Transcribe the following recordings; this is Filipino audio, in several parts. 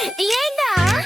Yena!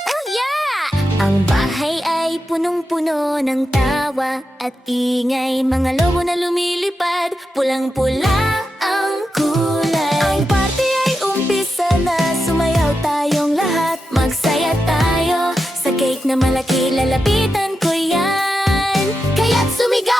Oh yeah! Ang bahay ay punong-puno ng tawa at ingay Mga lobo na lumilipad, pulang-pula ang kulay Ang party ay umpisa na, sumayaw tayong lahat Magsaya tayo, sa cake na malaki lalapitan ko yan Kaya't sumigaw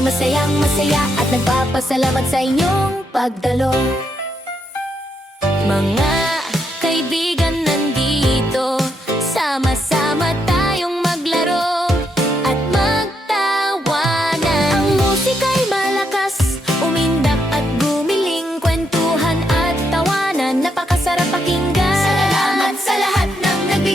puso ko'y masayang masaya At nagpapasalamat sa inyong pagdalo. Mga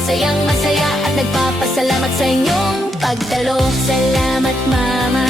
masayang masaya At nagpapasalamat sa inyong pagdalo Salamat mama.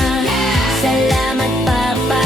Salamat papa.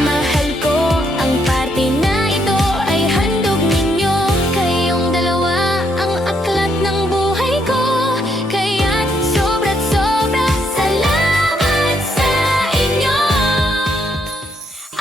Mahal ko ang party na ito Ay handog ninyo. Kayong dalawa ang aklat ng buhay ko. Kaya't sobra't sobra Salamat sa inyo.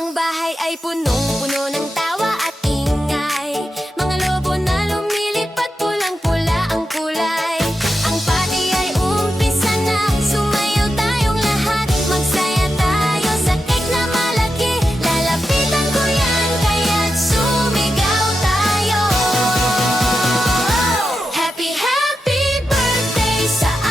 Ang bahay ay punong-puno ng tawa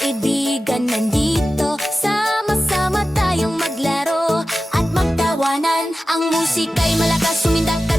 kaibigan nandito. Sama-sama tayong maglaro At magtawanan. Ang musika'y malakas Sumindak